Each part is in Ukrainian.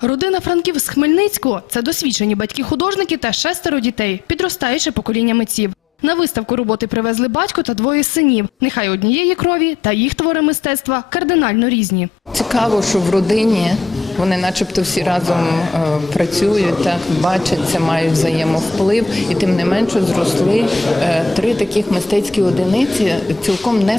Родина Франків з Хмельницького – це досвідчені батьки-художники та шестеро дітей, підростаюче покоління митців. На виставку роботи привезли батько та двоє синів. Нехай однієї крові та їх твори мистецтва кардинально різні. Цікаво, що в родині вони, начебто, всі разом е, працюють, так бачаться, мають взаємовплив, і тим не менше зросли е, три таких мистецькі одиниці, цілком не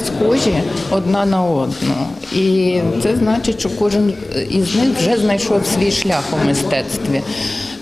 схожі одна на одну. І це значить, що кожен із них вже знайшов свій шлях у мистецтві.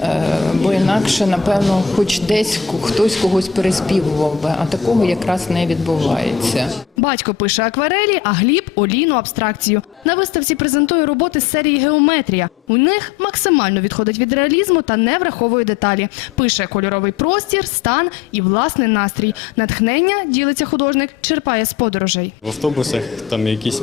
Е, Бо інакше, напевно, хоч десь хтось когось переспівував би, а такого якраз не відбувається. Батько пише акварелі, а Гліб – олійну абстракцію. На виставці презентує роботи з серії «Геометрія». У них максимально відходить від реалізму та не враховує деталі. Пише кольоровий простір, стан і власний настрій. Натхнення, ділиться художник, черпає з подорожей. В автобусах там якийсь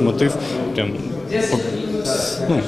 мотив, прям ну,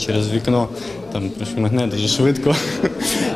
через вікно там прошмигне дуже швидко.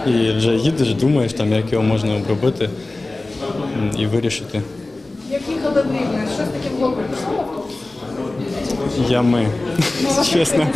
І вже їдеш, думаєш, там, як його можна обробити і вирішити. Як їхали в Рівне, що з таким було Ями. Чесно,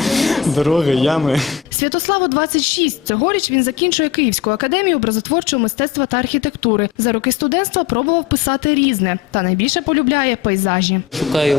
дороги, ями. Святославу 26. Цьогоріч він закінчує Київську академію образотворчого мистецтва та архітектури. За роки студентства пробував писати різне, та найбільше полюбляє пейзажі. Шукаю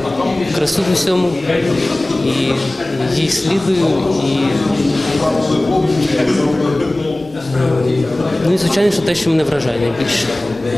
красу в усьому і їх слідую. І... Ну і звичайно, що те, що мене вражає найбільше.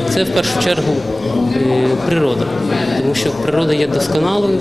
Це в першу чергу е, природа. Тому що природа є досконалою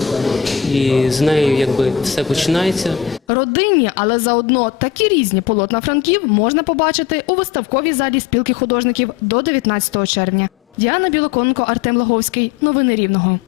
і з нею якби все починається. Родинні, але заодно такі різні полотна франків можна побачити у виставковій залі спілки художників до 19 червня. Діана Білоконко, Артем Лаговський. Новини Рівного.